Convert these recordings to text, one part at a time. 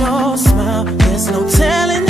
your smile. There's no telling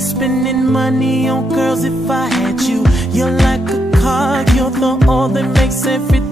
spending money on girls if I had you. You're like a car, you're the oil that makes everything